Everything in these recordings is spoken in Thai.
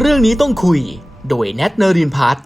เรื่องนี้ต้องคุย โดยแนทเนรินพัฒน์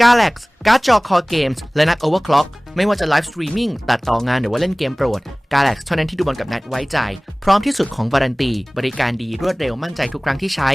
Galax การ์ดจอคอเกมส์และนัก Overclock ไม่ว่าจะไลฟ์สตรีมมิ่งตัดต่องานหรือว่าเล่นเกมโปรด Galax เท่านั้นที่ดูบอลกับแนัดไว้ใจ พร้อมที่สุดของวารันตี บริการดีรวดเร็วมั่นใจทุกครั้งที่ใช้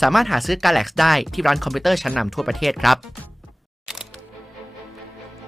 สามารถหาซื้อ Galax ได้ที่ร้านคอมพิวเตอร์ชั้นนำทั่วประเทศครับ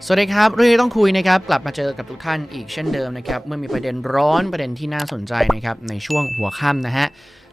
สวัสดีครับเรื่องนี้ต้องคุยนะครับ กลับมาเจอกับทุกท่านอีกเช่นเดิมนะครับ เมื่อมีประเด็นร้อนประเด็นที่น่าสนใจนะครับในช่วงหัวค่ำนะฮะ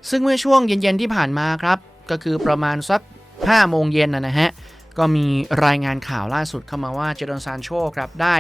ซึ่งเมื่อช่วงเย็นๆที่ผ่านมาครับ ก็คือประมาณสัก5โมงเย็นนะนะฮะ ก็มีรายงานข่าวล่าสุดเข้ามาว่าเจดอนซานโชครับได้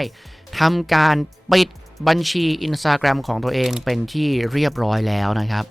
ทำการปิดบัญชี Instagram ของตัวเองเป็นที่เรียบร้อยแล้วนะครับ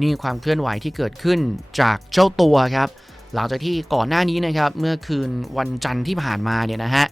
นี่ความเคลื่อนไหวที่เกิดขึ้นจากเจ้าตัวครับ หลังจากที่ก่อนหน้านี้นะครับ เมื่อคืนวันจันทร์ที่ผ่านมาเนี่ยนะฮะ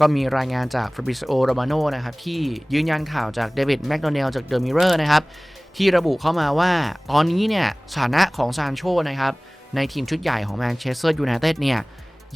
ก็มีรายงานจากฟ a บ r i ซิโอโรมาโนนะครับ ที่ยืนยันข่าวจากเดวิดแม d โดเนลจากเดอะมิเรอร์นะครับ ที่ระบุเข้ามาว่าตอนนี้เนี่ยสถานะของซานโชนะครับ ในทีมชุดใหญ่ของแมนเชสเตอร์ยูไนเต็ดเนี่ย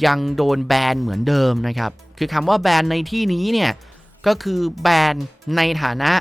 ยังโดนแบนเหมือนเดิมนะครับ คือคำว่าแบนในที่นี้เนี่ยก็คือแบนในฐานะ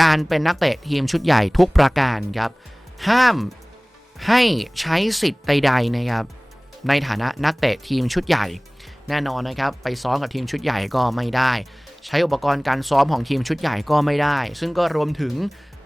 การเป็นนักเตะทีมชุดใหญ่ทุกประการครับ ห้ามให้ใช้สิทธิ์ใดๆนะครับในฐานะนักเตะทีมชุดใหญ่ แน่นอนนะครับไปซ้อมกับทีมชุดใหญ่ก็ไม่ได้ ใช้อุปกรณ์การซ้อมของทีมชุดใหญ่ก็ไม่ได้ ซึ่งก็รวมถึง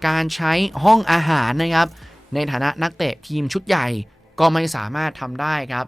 การใช้ห้องอาหารนะครับในฐานะนักเตะทีมชุดใหญ่ ก็ไม่สามารถทำได้ครับ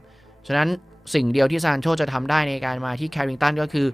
ฉะนั้นสิ่งเดียวที่ซานโชจะทำได้ในการมาที่แคริงตันก็คือ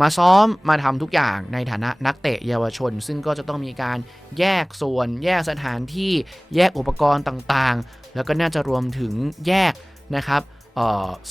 มาซ้อมมาทำทุกอย่างในฐานะนักเตะเยาวชน ซึ่งก็จะต้องมีการแยกส่วน แยกสถานที่แยกอุปกรณ์ต่างๆ แล้วก็น่าจะรวมถึงแยกนะครับ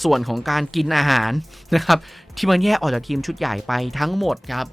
ส่วนของการกินอาหารนะครับที่มันแยกออกจากทีมชุดใหญ่ไปทั้งหมดครับ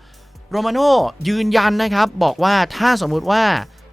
โรมาโน่ยืนยันนะครับบอกว่าถ้าสมมุติว่า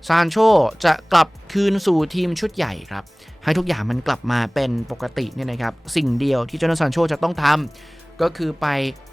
ซานโชจะกลับคืนสู่ทีมชุดใหญ่ครับ ให้ทุกอย่างมันกลับมาเป็นปกติเนี่ยนะครับ สิ่งเดียวที่เจอร์ซานโชจะต้องทำก็คือไป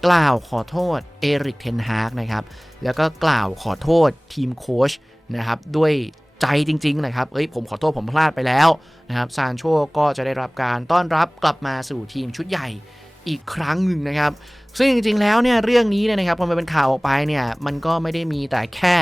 กล่าวขอโทษเอริกเทนฮากนะครับ แล้วก็กล่าวขอโทษทีมโค้ชนะครับด้วยใจจริงๆนะครับ เอ้ยผมขอโทษผมพลาดไปแล้วนะครับ ซานโชก็จะได้รับการต้อนรับกลับมาสู่ทีมชุดใหญ่อีกครั้งหนึ่งนะครับ ซึ่งจริงๆแล้วเนี่ยเรื่องนี้เนี่ยนะครับพอมันเป็นข่าวออกไปเนี่ยมันก็ไม่ได้มีแต่แค่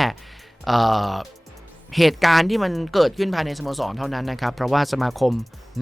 เหตุการณ์ที่มันเกิดขึ้นภายในสโมสรเท่านั้นนะครับ เพราะว่าสมาคม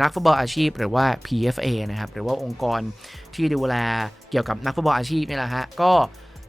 นักฟุตบอลอาชีพ หรือว่า PFA นะครับ หรือว่าองค์กรที่ดูแลเกี่ยวกับนักฟุตบอลอาชีพนี่แหละฮะ ก็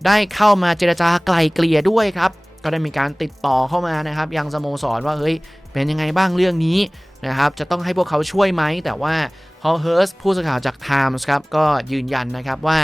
ได้เข้ามาเจรจาไกลเกลี่ยด้วยครับ ก็ได้มีการติดต่อเข้ามานะครับ ยังสโมสรว่าเฮ้ยเป็นยังไงบ้างเรื่องนี้นะครับ จะต้องให้พวกเขาช่วยไหม แต่ว่าพอเฮิร์สผู้สื่อข่าวจาก Times ครับก็ยืนยันนะครับว่า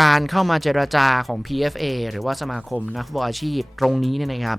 การเข้ามาเจราจาของ PFA หรือว่าสมาคมนักฟุตบอลอาชีพตรงนี้เนี่ยนะครับ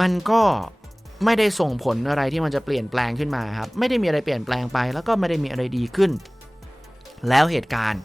มันก็ไม่ได้ส่งผลอะไรที่มันจะเปลี่ยนแปลงขึ้นมาครับไม่ได้มีอะไรเปลี่ยนแปลงไปแล้วก็ไม่ได้มีอะไรดีขึ้น แล้วเหตุการณ์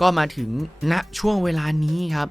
ก็มาถึงณช่วงเวลานี้ครับ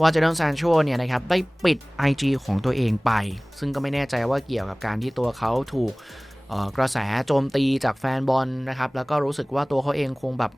ว่าเจดอนซานโชเนี่ยนะครับได้ปิด IG ของตัวเองไป ซึ่งก็ไม่แน่ใจว่าเกี่ยวกับการที่ตัวเขาถูกกระแสโจมตีจากแฟนบอลนะครับแล้วก็รู้สึกว่าตัวเขาเองคงแบบ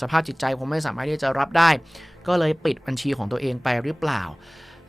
สภาพจิตใจคงไม่สามารถที่จะรับได้ ก็เลยปิดบัญชีของตัวเองไปหรือเปล่า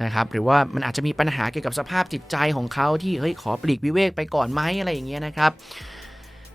นะครับหรือว่ามันอาจจะมีปัญหาเกี่ยวกับสภาพจิตใจของเขาที่เฮ้ยขอปลีกวิเวกไปก่อนไหมอะไรอย่างเงี้ยนะครับ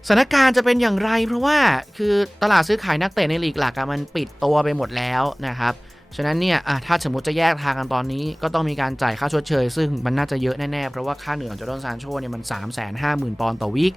สถานการณ์จะเป็นอย่างไร เพราะว่าคือตลาดซื้อขายนักเตะในลีกหลักมันปิดตัวไปหมดแล้วนะครับฉะนั้นเนี่ยถ้าสมมติจะแยกทางกันตอนนี้ก็ต้องมีการจ่ายค่าชดเชย ซึ่งมันน่าจะเยอะแน่ๆ เพราะว่าค่าเหนื่อยของจอร์แดนซานโชเนี่ยมัน 3 5 0 0 0 0 ปอนด์ต่อวีค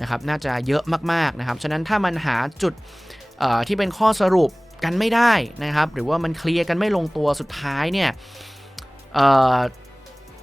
นะครับน่าจะเยอะมากๆนะครับฉะนั้นถ้ามันหาจุดที่เป็นข้อสรุปกันไม่ได้นะครับหรือว่ามันเคลียร์กันไม่ลงตัวสุดท้ายเนี่ย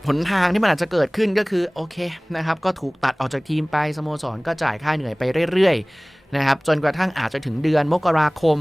ผลทางที่มันอาจจะเกิดขึ้นก็คือโอเคนะครับก็ถูกตัดออกจากทีมไปสโมสรก็จ่ายค่าเหนื่อยไปเรื่อยๆนะครับจนกระทั่งอาจจะถึงเดือนมกราคม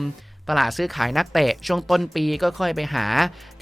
ตลาดซื้อขายนักเตะ ช่วงต้นปีก็ค่อยไปหา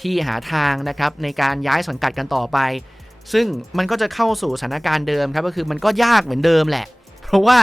ที่หาทางนะครับในการย้ายสังกัดกันต่อไป ซึ่งมันก็จะเข้าสู่สถานการณ์เดิมครับก็คือมันก็ยากเหมือนเดิมแหละ เพราะว่า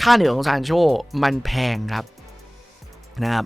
ค่าเหนื่อยของซานโชมันแพงครับ นะครับ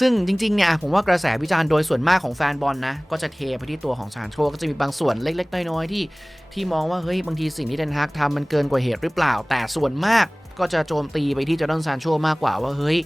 ซึ่งจริงๆเนี่ยผมว่ากระแสวิจารณ์โดยส่วนมากของแฟนบอลนะ ก็จะเทไปที่ตัวของซานโชก็จะมีบางส่วนเล็ก ๆ น้อยๆที่ที่มองว่าเฮ้ยบางทีสิ่งที่เดนฮากทำมันเกินกว่าเหตุหรือเปล่า แต่ส่วนมากก็จะโจมตีไปที่จอร์แดนซานโชมากกว่าว่าเฮ้ย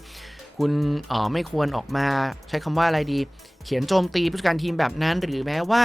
คุณออไม่ควรออกมาใช้คำว่าอะไรดี เขียนโจมตีผู้จัดการทีมแบบนั้น หรือแม้ว่า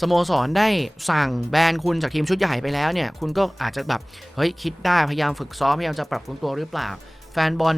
สโมสรได้สั่งแบนคุณจากทีมชุดใหญ่ไปแล้วเนี่ย คุณก็อาจจะแบบ เฮ้ย คิดได้พยายามฝึกซ้อม พยายามจะปรับปรุงตัวหรือเปล่า แฟนบอล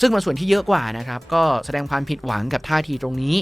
ซึ่งมันส่วนที่เยอะกว่านะครับ ก็แสดงความผิดหวังกับท่าทีตรงนี้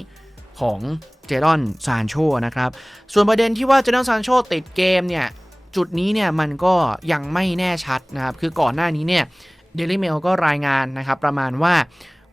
ของเจดอนซานโชนะครับ ส่วนประเด็นที่ว่าเจดอนซานโชติดเกมเนี่ย จุดนี้เนี่ยมันก็ยังไม่แน่ชัดนะครับ คือก่อนหน้านี้เนี่ย Daily Mail ก็รายงานนะครับ ประมาณว่า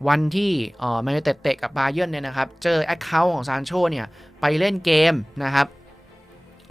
วันที่เอ่อแมนยูเต็ดเตะกับบาเยิร์นเนี่ยนะครับ เจอ Account ของซานโชเนี่ย ไปเล่นเกมนะครับ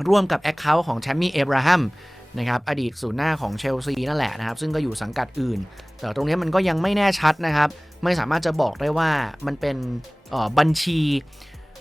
ร่วมกับ Account ของแชมมี่เอ b ราฮัม นะครับอดีตศูนย์หน้าของเชลซีนั่นแหละนะครับซึ่งก็อยู่สังกัดอื่น แต่ตรงนี้มันก็ยังไม่แน่ชัดนะครับ ไม่สามารถจะบอกได้ว่ามันเป็นบัญชี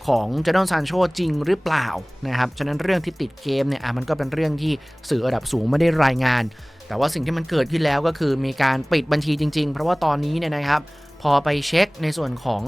ของเจดอนซานโชจริงหรือเปล่านะครับฉะนั้นเรื่องที่ติดเกมเนี่ยอะมันก็เป็นเรื่องที่สื่อระดับสูงไม่ได้รายงาน แต่ว่าสิ่งที่มันเกิดขึ้นแล้วก็คือมีการปิดบัญชีจริง ๆ เพราะว่าตอนนี้เนี่ยนะครับพอไปเช็คในส่วนของ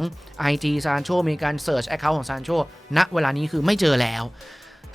IG ซานโชมีการ Search Account ของซานโชณเวลานี้คือไม่เจอแล้ว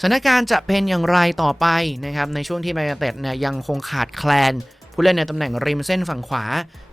สถานการณ์จะเป็นอย่างไรต่อไปนะครับในช่วงที่แมนยูเต็ดเนี่ยยังคงขาดแคลนผู้เล่นในตำแหน่งริมเส้นฝั่งขวา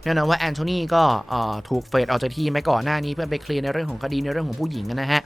แน่นอนว่าแอนโทนีก็เอ่อถูกเฟดออกจากทีมไปก่อนหน้านี้เพื่อไปเคลียร์ในเรื่องของคดีในเรื่องของผู้หญิงนะฮะ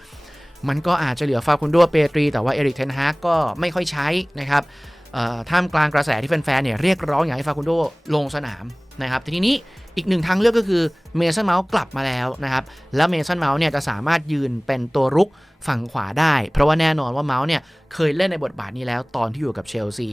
มันก็อาจจะเหลือฟาคุนโดเปตรี แต่ว่าเอริกเทนฮากก็ไม่ค่อยใช้นะครับเอ่อท่ามกลางกระแสที่แฟนๆเนี่ยเรียกร้องอยากให้ฟาคุนโดลงสนามนะครับทีนี้อีกหนึ่งทางเลือกก็คือเมสันเมาส์กลับมาแล้วนะครับแล้วเมสันเมาส์เนี่ยจะสามารถยืนเป็นตัวรุก ฝั่งขวาได้ เพราะว่าแน่นอนว่าเมาส์เนี่ยเคยเล่นในบทบาทนี้แล้วตอนที่อยู่กับเชลซี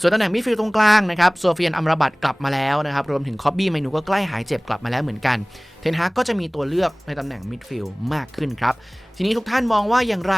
ส่วนตำแหน่งมิดฟิลด์ตรงกลางนะครับโซเฟียนอัมราบัตกลับมาแล้วนะครับ รวมถึงคอบบี้เมนูก็ใกล้หายเจ็บกลับมาแล้วเหมือนกัน เทนฮากก็จะมีตัวเลือกในตำแหน่งมิดฟิลด์มากขึ้นครับ ทีนี้ทุกท่านมองว่าอย่างไร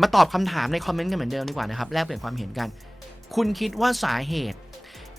มาตอบคำถามในคอมเมนต์กันเหมือนเดิมดีกว่านะครับ แลกเปลี่ยนความเห็นกัน คุณคิดว่าสาเหตุ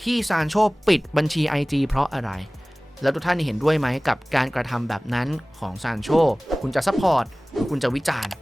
ที่ซานโชปิดบัญชี IG เพราะอะไร แล้วทุกท่านเห็นด้วยไหมกับการกระทำแบบนั้นของซานโชคุณจะซัพพอร์ตหรือคุณจะวิจารณ์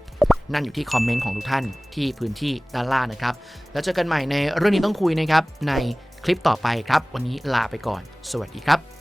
นั่นอยู่ที่คอมเมนต์ของทุกท่านที่พื้นที่ด้านล่างนะครับ แล้วเจอกันใหม่ในเรื่องนี้ต้องคุยนะครับในคลิปต่อไปครับ วันนี้ลาไปก่อน สวัสดีครับ